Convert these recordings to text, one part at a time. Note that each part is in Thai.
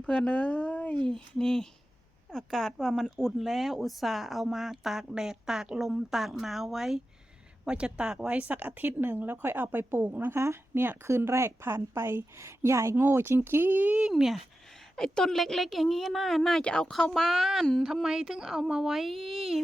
เพื่อนเอ้ยนี่ อากาศว่ามันอุ่นแล้วอุตส่าห์เอามาตากแดดตากลมตากหนาวไว้ ว่าจะตากไว้สักอาทิตย์หนึ่งแล้วค่อยเอาไปปลูกนะคะ เนี่ยคืนแรกผ่านไปยายโง่จริงๆ เนี่ย ไอ้ต้นเล็กๆ อย่างนี้น่าน่าจะเอาเข้าบ้านทำไมถึงเอามาไว้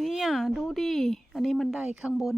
เนี่ย ดูดิอันนี้มันได้ข้างบน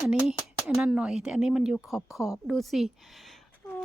อันนี้ไอ้นั่นหน่อย แต่อันนี้มันอยู่ขอบขอบๆดูสิโอ้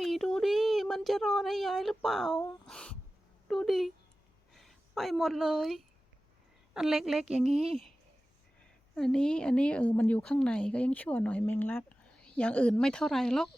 ยดูดิ มันจะรอดให้ยายหรือเปล่า ดูดิ ไปหมดเลย อันเล็กๆอย่างนี้ อันนี้อันนี้เออ มันอยู่ข้างในก็ยังชั่วหน่อยแมงลัก อย่างอื่นไม่เท่าไรหรอก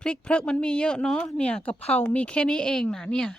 พริกเพลิกมันมีเยอะเนาะ เนี่ยกะเพรามีแค่นี้เองนะเนี่ย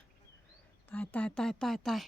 ตายตายตายตายตาย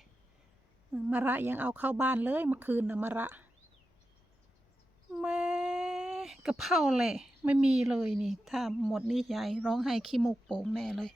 มะระยังเอาเข้าบ้านเลยเมื่อคืนนะมะระแม่กะเพราเลย ไม่มีเลยนี่ ถ้าหมดนี่ยายร้องไห้ขี้มูกโป่งแน่เลย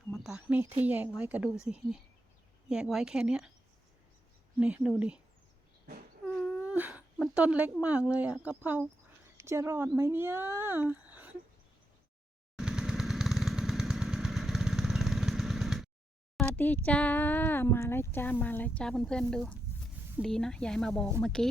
เอามาตักนี่ที่แยกไว้ก็ดูสินี่แยกไว้แค่เนี้ยนี่ดูดิมันต้นเล็กมากเลยอะกะเพราจะรอดไหมเนี่ยสวัสดีจ้า มาแล้วจ้า มาแล้วจ้าเพื่อนๆดู ดีนะยายมาบอกเมื่อกี้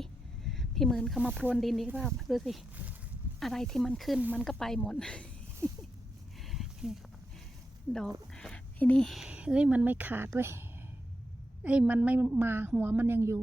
พี่หมื่นเขามาพรวนดินอีกรอบดูสิ อะไรที่มันขึ้นมันก็ไปหมด ดอกไอ้นี่เอ้ยมันไม่ขาดเว้ยไอ้มันไม่มาหัวมันยังอยู่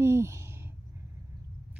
นี่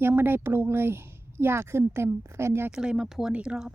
ยังไม่ได้ปลูกเลยหญ้าขึ้นเต็ม แฟนยายก็เลยมาพรวนอีกรอบ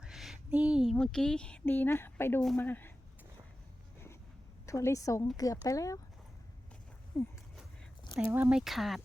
นี่เมื่อกี้ดีนะ ไปดูมา ถั่วลิสงเกือบไปแล้ว แต่ว่าไม่ขาด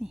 นี่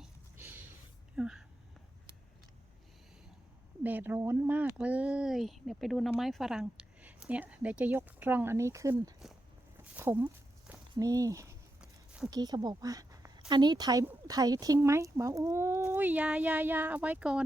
แดดร้อนมากเลย เดี๋ยวไปดูหน่อไม้ฝรั่ง เนี่ยเดี๋ยวจะยกร่องอันนี้ขึ้น ผมนี่เมื่อกี้เขาบอกว่า อันนี้ไถไถทิ้งไหมบอกโอ้ยยายายาเอาไว้ก่อน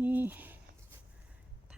นี่ไถ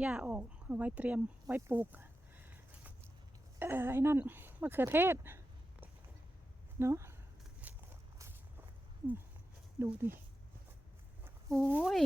หญ้าออกเอาไว้เตรียมไว้ปลูกเอ่อไอ้นั่นมะเขือเทศเนาะดูดิ โอ้ย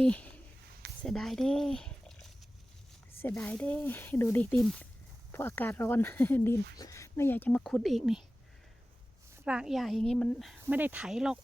เสียดายเด้ เสียดายเด้ดูดิดินเพราะอากาศร้อนดินไม่อยากจะมาขุดอีกนี่รากใหญ่อย่างนี้มันไม่ได้ไถหรอก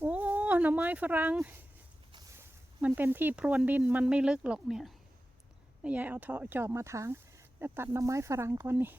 โอ้หน่อไม้ฝรั่งมันเป็นที่พรวนดินมันไม่ลึกหรอกเนี่ยแม่ยายเอาเถาะจอบมาถางแล้วตัดหน่อไม้ฝรั่งก่อนนี่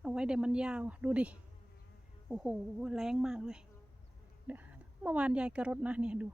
เอาไว้เดี๋ยวมันยาวดูดิ โอ้โหแรงมากเลยเมื่อวานยายกระรดนะเนี่ยดู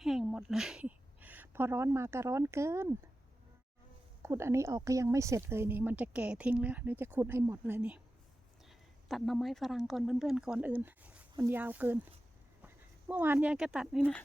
แห้งหมดเลย พอร้อนมาก็ร้อนเกิน ขุดอันนี้ออกก็ยังไม่เสร็จเลยนี่ มันจะแก่ทิ้งแล้วเดี๋ยวจะขุดให้หมดเลยนี่ ตัดหน่อไม้ฝรั่งก่อนเพื่อนๆก่อนอื่น มันยาวเกิน เมื่อวานยายก็ตัดนี่นะ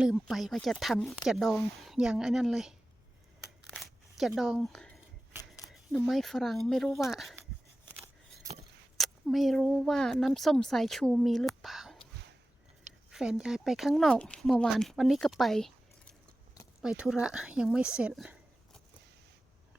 ลืมไปว่าจะทำจะดองอย่างไอ้นั่นเลย จะดองหน่อไม้ฝรั่งไม่รู้ว่า ไม่รู้ว่าน้ำส้มสายชูมีหรือเปล่า แฟนยายไปข้างนอกเมื่อวานวันนี้ก็ไป ไปธุระยังไม่เสร็จ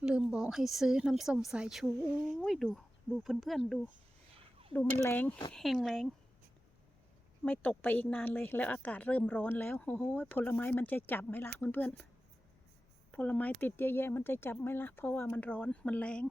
ลืมบอกให้ซื้อน้ำส้มสายชูโอ้ยดู ดูเพื่อนๆดู ดูมันแรงแห้งแรงไม่ตกไปอีกนานเลย แล้วอากาศเริ่มร้อนแล้วโอ้โหผลไม้มันจะจับไหมล่ะเพื่อนๆผลไม้ติดเยอะแยะมันจะจับไหมล่ะเพราะว่ามันร้อนมันแรง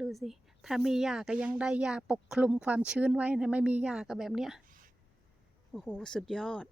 ดูสิ ถ้ามีหญ้าก็ยังได้หญ้าปกคลุมความชื้นไว้ถ้าไม่มีหญ้าก็แบบเนี้ย โอ้โห สุดยอด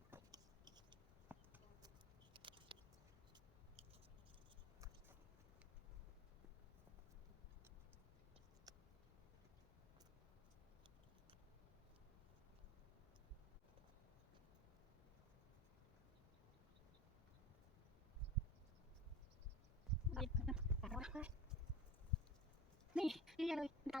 นี่เรียเลยได้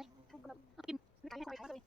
กินได้ให้คอยเลย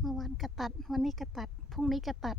เมื่อวานกระตัด วันนี้กระตัด พรุ่งนี้กระตัด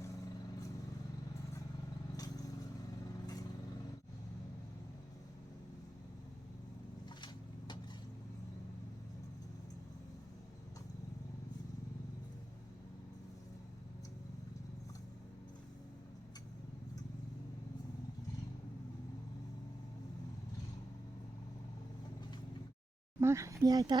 ยายจะ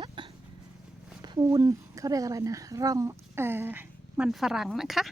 พูนเขาเรียกอะไรนะ ร่องเอ่อมันฝรั่งนะคะ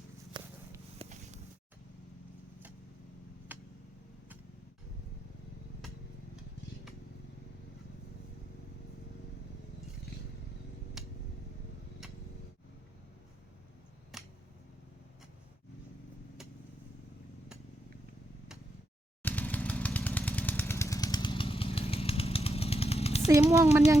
สีม่วงมันยัง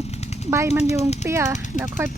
ใบมันอยู่เตี้ยเดี๋ยวค่อย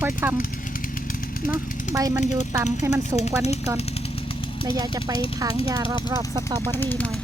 ค่อยทำเนาะใบมันอยู่ต่ำให้มันสูงกว่านี้ก่อนแล้วยายจะไปถางยารอบๆสตรอเบอรี่หน่อย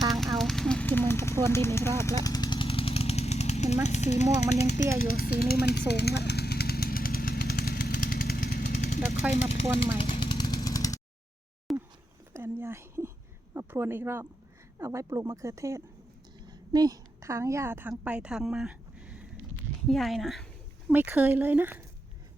ทางเอาเนี่ยที่มันจะพรวนดินอีกรอบแล้วเห็นไหมสีม่วงมันยังเตี้ยอยู่สีนี้มันสูงล้วเดี๋ยวค่อยมาพรวนใหม่แฟนยายมาพรวนอีกรอบ เอาไว้ปลูกมะเขือเทศ นี่ ทางหญ้าทางไปทางมายายนะไม่เคยเลยนะ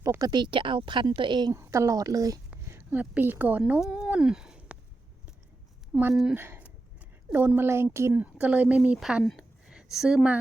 ปกติจะเอาพันตัวเองตลอดเลยแล้วปีก่อนนู้นมันโดนแมลงกินก็เลยไม่มีพันซื้อมา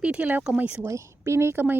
ปีที่แล้วก็ไม่สวย ปีนี้ก็ไม่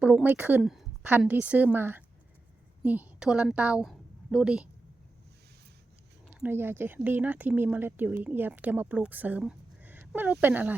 ปลูกไม่ขึ้น พันที่ซื้อมา นี่ถั่วลันเตาดูดิแล้วยายจะดีนะที่มีเมล็ดอยู่อีกอยากจะมาปลูกเสริม ไม่รู้เป็นอะไร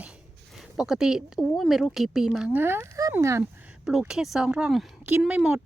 ปกติอู้ยไม่รู้กี่ปีมางามงามปลูกแค่สองร่อง กินไม่หมด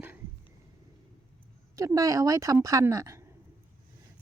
จนได้เอาไว้ทำพันธุ์อะ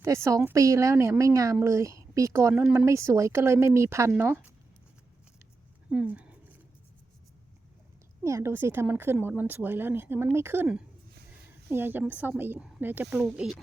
แต่สองปีแล้วเนี่ยไม่งามเลย ปีก่อนนั้นมันไม่สวยก็เลยไม่มีพันธุ์เนาะอืมเนี่ยดูสิถ้ามันขึ้นหมดมันสวยแล้วเนี่ยแต่มันไม่ขึ้นยายจะซ่อมอีกเดี๋ยวจะปลูกอีก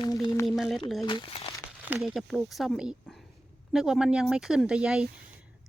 ยังดีมีเมล็ดเหลืออยู่ยายจะปลูกซ่อมอีก นึกว่ามันยังไม่ขึ้นแต่ยาย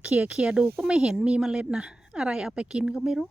เขี่ยเขี่ยดูก็ไม่เห็นมีเมล็ดนะ อะไรเอาไปกินก็ไม่รู้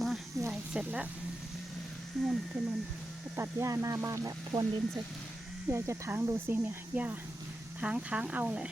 มายายเสร็จแล้วนู่นที่มันไปตัดหญ้าหน้าบ้านแล้วพรวนดินเสร็จยายจะถางดูสิเนี่ยหญ้าถางถางเอาเลย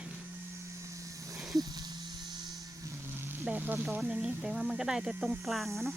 แดดร้อนๆอย่างนี้ แต่ว่ามันก็ได้แต่ตรงกลางอะเนาะ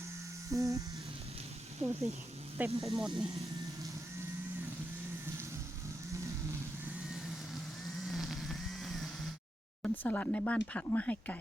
ดูสิ เต็มไปหมดนี่ ลสลัดในบ้านผักมาให้ไก่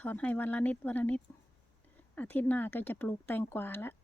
ถอนให้วันละนิดวันละนิด อาทิตย์หน้าก็จะปลูกแตงกวาแล้ว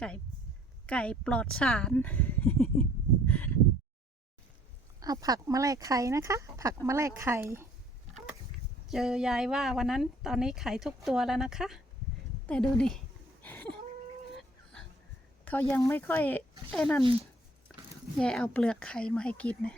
ไก่ ไก่ปลอดสาร เอาผักมาแลกไข่นะคะ ผักมาแลกไข่ เจอยายว่าวันนั้นตอนนี้ไข่ทุกตัวแล้วนะคะ แต่ดูดิ เขายังไม่ค่อยไอ้นั่นยายเอาเปลือกไข่มาให้กินเนี่ย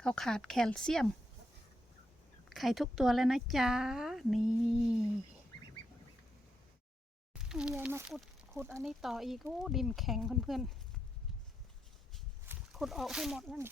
เขาขาดแคลเซียม ไข่ทุกตัวแล้วนะจ๊ะ นี่เอายายมาขุดขุดอันนี้ต่ออีกอ้ดินแข็งเพื่อนๆ ขุดออกให้หมดนั่น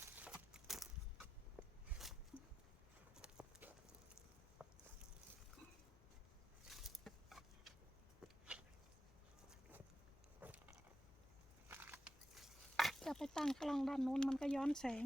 จะไปตั้งกล้องด้านนู้นมันก็ย้อนแสง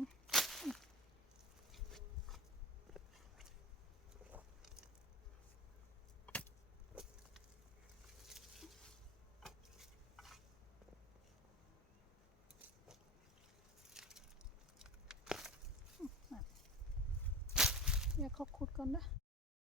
เดี๋ยวเขาขุดก่อนนะ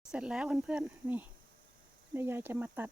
เสร็จแล้วเพื่อนๆ นี่เดี๋ยวยายจะมาตัด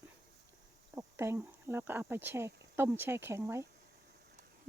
ตกแต่งแล้วก็เอาไปแช่ต้มแช่แข็งไว้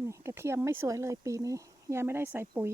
นี่กระเทียมไม่สวยเลยปีนี้ ยายไม่ได้ใส่ปุ๋ย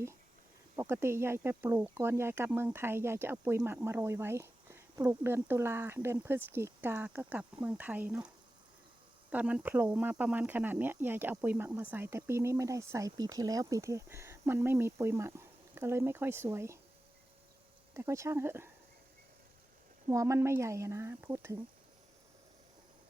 ปกติยายไปปลูกก่อนยายกลับเมืองไทย ยายจะเอาปุ๋ยหมักมาโรยไว้ ปลูกเดือนตุลาเดือนพฤศจิกาก็กลับเมืองไทยเนาะ ตอนมันโผล่มาประมาณขนาดเนี้ยยายจะเอาปุ๋ยหมักมาใส่ แต่ปีนี้ไม่ได้ใส่ปีที่แล้วปีที่มันไม่มีปุ๋ยหมัก ก็เลยไม่ค่อยสวย แต่ก็ช่างเถอะ หัวมันไม่ใหญ่นะพูดถึง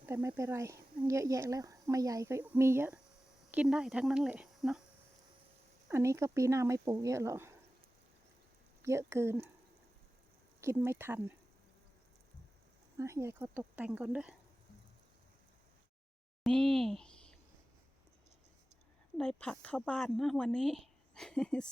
แต่ไม่เป็นไรตั้งเยอะแยะแล้ว ไม่ใหญ่ก็มีเยอะ กินได้ทั้งนั้นเลยเนาะอันนี้ก็ปีหน้าไม่ปลูกเยอะหรอกเยอะเกิน กินไม่ทันนะยายก็ตกแต่งก่อนเด้อนี่ ได้ผักเข้าบ้านนะวันนี้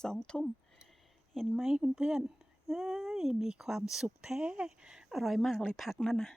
สองทุ่ม เห็นไหมเพื่อนๆ เอ้ย มีความสุขแท้ อร่อยมากเลยผักนั่นนะ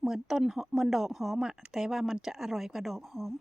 เหมือนต้นเหมือนดอกหอมอะแต่ว่ามันจะอร่อยกว่าดอกหอม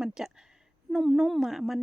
มันจะนุ่มๆอะมัน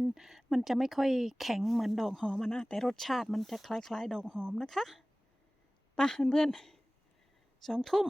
มันจะไม่ค่อยแข็งเหมือนดอกหอมนะแต่รสชาติมันจะคล้ายๆ ดอกหอมนะคะไปะเพื่อนๆสองทุ่ม